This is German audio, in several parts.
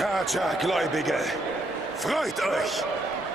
Raja-Gläubige, freut euch!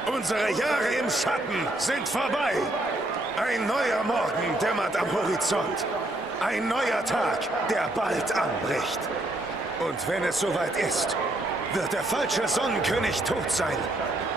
Unsere Jahre im Schatten sind vorbei! Ein neuer Morgen dämmert am Horizont. Ein neuer Tag, der bald anbricht. Und wenn es soweit ist, wird der falsche Sonnenkönig tot sein.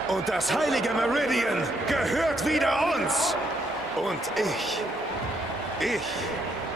Und das heilige Meridian gehört wieder uns. Und ich, ich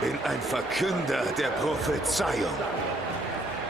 bin ein Verkünder der Prophezeiung.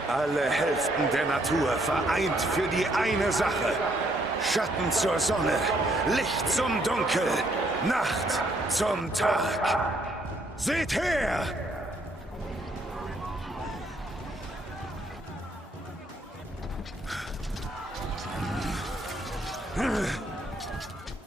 Alle Hälften der Natur vereint für die eine Sache. Schatten zur Sonne, Licht zum Dunkel, Nacht zum Tag. Seht her!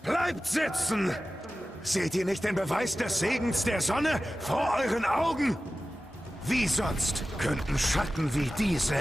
Bleibt sitzen! Seht ihr nicht den Beweis des Segens der Sonne vor euren Augen? Wie sonst könnten Schatten wie diese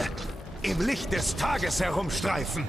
im Licht des Tages herumstreifen?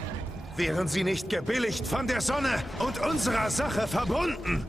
Wären sie nicht gebilligt von der Sonne und unserer Sache verbunden?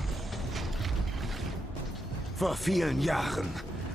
Vor vielen Jahren,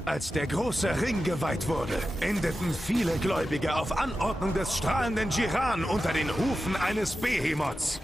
als der große Ring geweiht wurde, endeten viele Gläubige auf Anordnung des strahlenden Jiran unter den Hufen eines Behemoths.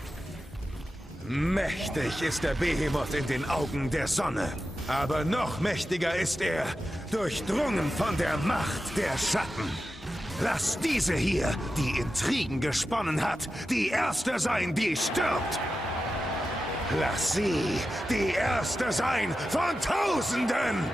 Mächtig ist der Behemoth in den Augen der Sonne. Aber noch mächtiger ist er, durchdrungen von der Macht der Schatten. Lass diese hier, die Intrigen gesponnen hat, die Erste sein, die stirbt. Lass sie die Erste sein von Tausenden!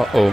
Oh oh.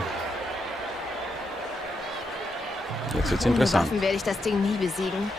Jetzt wird's Ohne interessant. Waffen werde ich das Ding nie besiegen.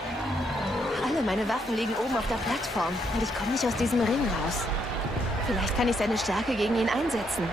Alle meine Waffen liegen oben auf der Plattform und ich komme nicht aus diesem Ring raus. Vielleicht kann ich seine Stärke gegen ihn einsetzen.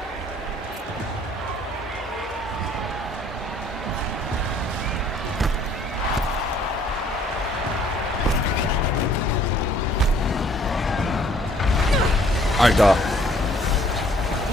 Alter,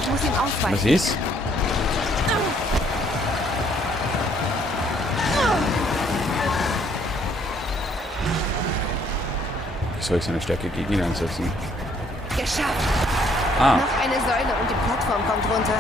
Ich muss ihm ausweichen. was ist? Wie soll ich seine Stärke gegen ihn einsetzen? Geschafft! Ah, Noch eine Säule und die Plattform kommt runter.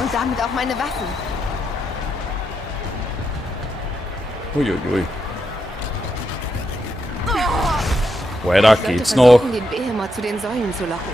Und damit auch meine Waffen. uiuiui. Weiter Ich sollte geht's noch. den Behemoth zu den Säulen zu locken.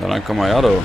Dann komm mal her, du.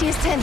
Die ist hin.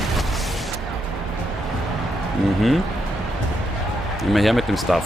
Mhm. Immer her mit dem Stuff.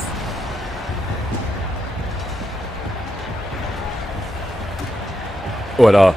Oder?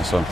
Achso.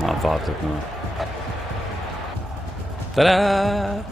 Na, wartet nur. Tada!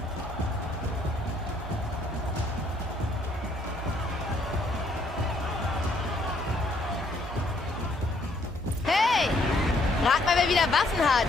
Rat mal, wer wieder Waffen hat.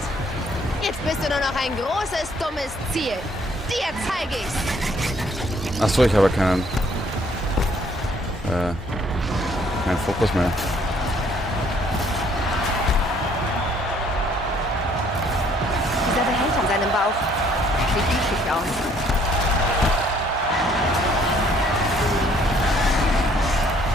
Jetzt bist du nur noch ein großes, dummes Ziel. Dir zeige ich's. Achso, ich habe keinen. Äh. Keinen Fokus mehr.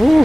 Uh.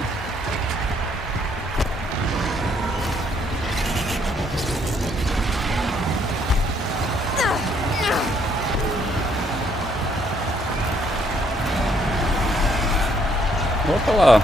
Hoppala.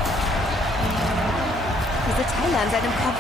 Diese Teile an seinem Kopf.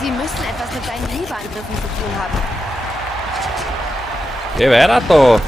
Sie müssen etwas mit seinen Hebeangriffen zu tun haben. Geh weiter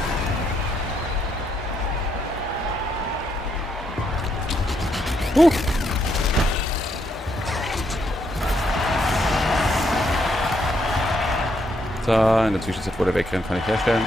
So, in der Zwischenzeit, wo der wegrennt, kann ich herstellen.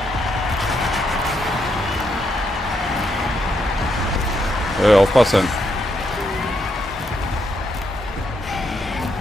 Äh, aufpassen.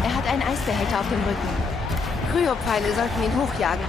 Er hat einen Eisbehälter auf dem Rücken. Kryopfeile sollten ihn hochjagen.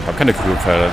Ich hab keine Kühlpfeile.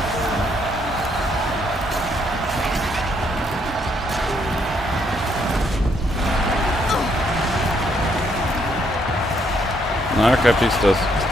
Na, Cappy ist das.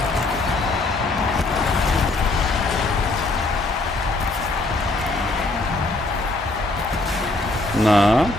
Na.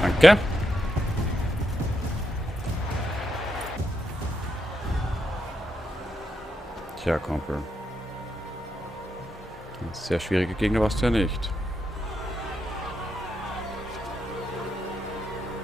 Danke. Tja, Kumpel. Sehr schwierige Gegner warst du ja nicht.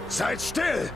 Seid still!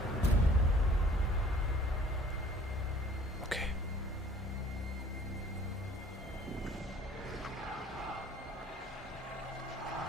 Okay.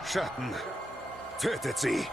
Schatten, tötet sie!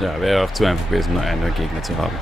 Ja, wäre auch zu einfach gewesen, nur einen Gegner zu haben.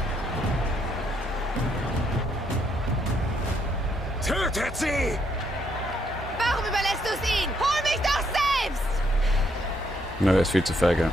Tötet sie! Warum überlässt du es ihm? Hol mich doch selbst! Na, er ist viel zu feige.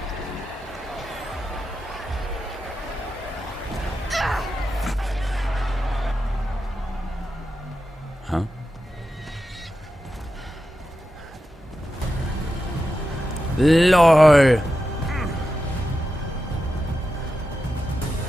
LOL!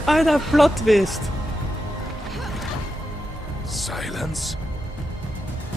Alter Plot-Twist! Silence?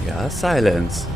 Ja, Silence.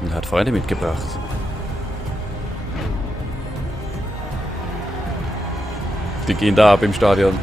Und hat Freunde mitgebracht. Die gehen da ab im Stadion.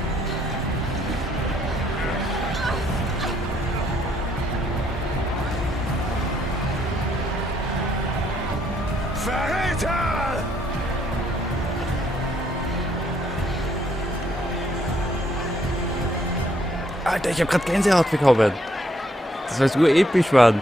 Alter, ich hab grad Gänsehaut bekommen. Das war so episch, Mann.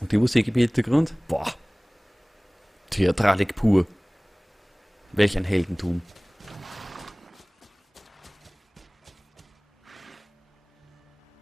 Und die Musik im Hintergrund? Boah. Theatralik pur. Welch ein Heldentum.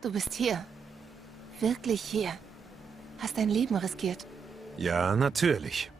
Du bist hier. Wirklich hier. Hast dein Leben riskiert. Ja, natürlich.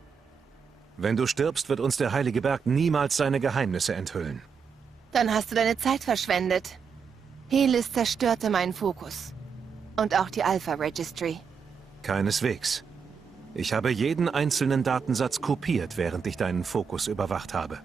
Wenn du stirbst, wird uns der Heilige Berg niemals seine Geheimnisse enthüllen. Dann hast du deine Zeit verschwendet. Helis zerstörte meinen Fokus. Und auch die Alpha Registry. Keineswegs. Ich habe jeden einzelnen Datensatz kopiert, während ich deinen Fokus überwacht habe.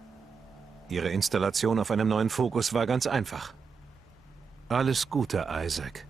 Ihre Installation auf einem neuen Fokus war ganz einfach. Alles Gute, Isaac.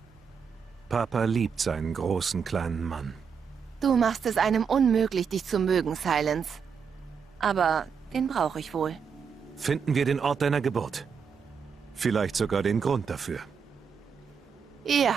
Papa liebt seinen großen kleinen Mann. Du machst es einem unmöglich, dich zu mögen, Silence. Aber den brauche ich wohl. Finden wir den Ort deiner Geburt. Vielleicht sogar den Grund dafür. Ja,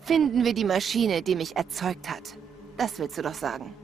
finden wir die Maschine, die mich erzeugt hat. Das willst du doch sagen.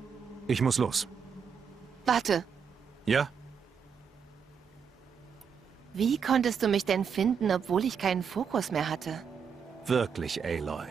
Ich muss los. Warte, Ja? wie konntest du mich denn finden, obwohl ich keinen Fokus mehr hatte? Wirklich, Aloy.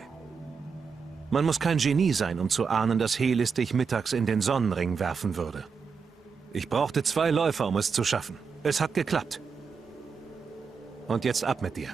Man muss kein Genie sein, um zu ahnen, dass Helis dich mittags in den Sonnenring werfen würde. Ich brauchte zwei Läufer, um es zu schaffen. Es hat geklappt. Und jetzt ab mit dir.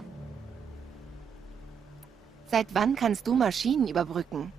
Seit wann kannst du Maschinen überbrücken?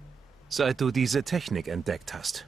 Seit du diese Technik entdeckt hast.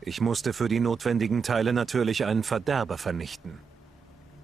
Ich musste für die notwendigen Teile natürlich einen Verderber vernichten.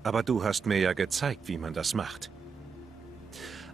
Aber du hast mir ja gezeigt, wie man das macht.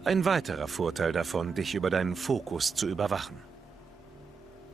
Ein weiterer Vorteil davon, dich über deinen Fokus zu überwachen.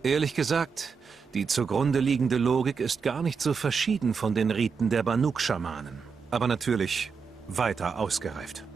Ehrlich gesagt, die zugrunde liegende Logik ist gar nicht so verschieden von den Riten der Banuk-Schamanen. Aber natürlich weiter ausgereift.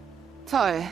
Toll.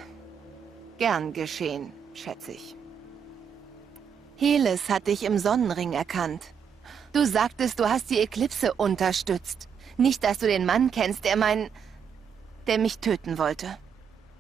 Gern geschehen, schätze ich. Helis hat dich im Sonnenring erkannt. Du sagtest, du hast die Eklipse unterstützt. Nicht, dass du den Mann kennst, der mein... der mich töten wollte.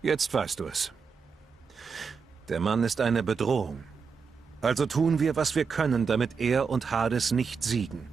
Jetzt weißt du es. Der Mann ist eine Bedrohung. Also tun wir, was wir können, damit er und Hades nicht siegen.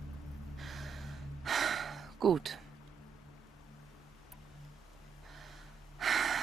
Gut.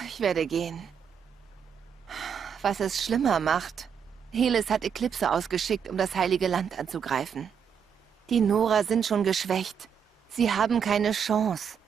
Ich werde gehen. Was es schlimmer macht, Helis hat Eklipse ausgeschickt, um das Heilige Land anzugreifen. Die Nora sind schon geschwächt. Sie haben keine Chance.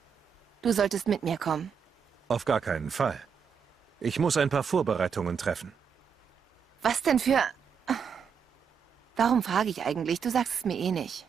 Du solltest mit mir kommen. Auf gar keinen Fall. Ich muss ein paar Vorbereitungen treffen. Was denn für... Warum frage ich eigentlich? Du sagst es mir eh nicht.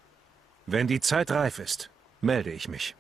Wenn die Zeit reif ist, melde ich mich.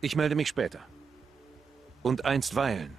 Ich melde mich später. Und einstweilen,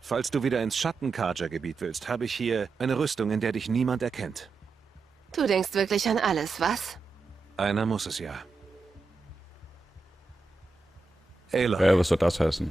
falls du wieder ins Schattenkarger-Gebiet willst, habe ich hier eine Rüstung, in der dich niemand erkennt. Du denkst wirklich an alles, was? Einer muss es ja. Aloy, Ja, was soll das heißen?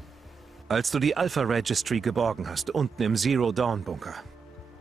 als du die Alpha Registry geborgen hast, unten im Zero Dawn Bunker.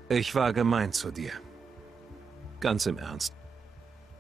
Ich war gemein zu dir. Ganz im Ernst.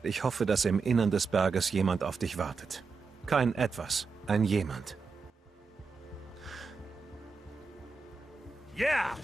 Ich hoffe, dass im Innern des Berges jemand auf dich wartet. Kein Etwas, ein Jemand. Yeah!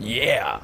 Yeah!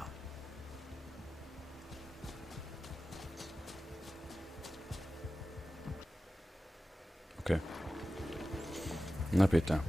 Okay. Na bitte.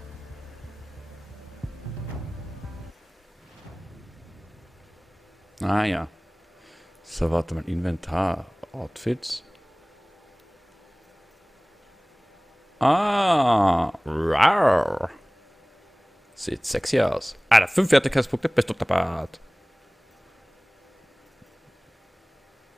Ah ja. So, warte mal. Inventar. Outfits. Ah. Rar. Sieht sexy aus. Alter, 5 Fertigkeitspunkte, bist du dabei.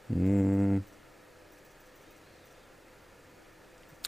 Hm.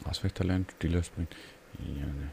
Ausweichtalent, Stiller springt. Ja, ne.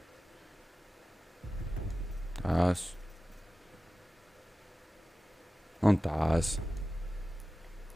Das. Und das.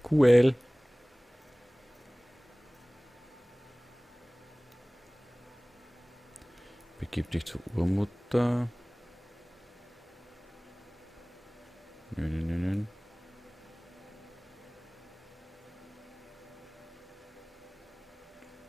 Cool. Begib dich zur Urmutter. Nö, nö, nö, nö.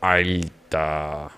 Alter.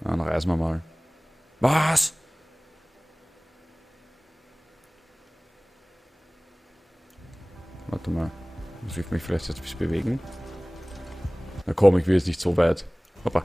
Dann reisen wir mal. Was? Warte mal. Muss ich mich vielleicht jetzt ein bisschen bewegen? Na komm, ich will jetzt nicht so weit. Hoppa.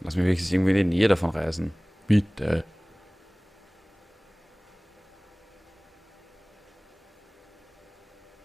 Lass mich wenigstens irgendwie in die Nähe davon reisen. Bitte.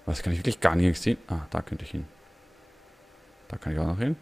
Was kann ich wirklich gar nicht sehen? Ah, da könnte ich hin. Da kann ich auch noch hin.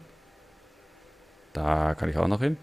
Da kann ich auch noch hin.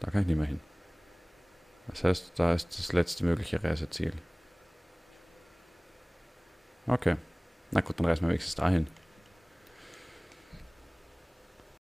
Da kann ich nicht mehr hin. Das heißt, da ist das letzte mögliche Reiseziel. Okay. Na gut, dann reisen wir wenigstens dahin.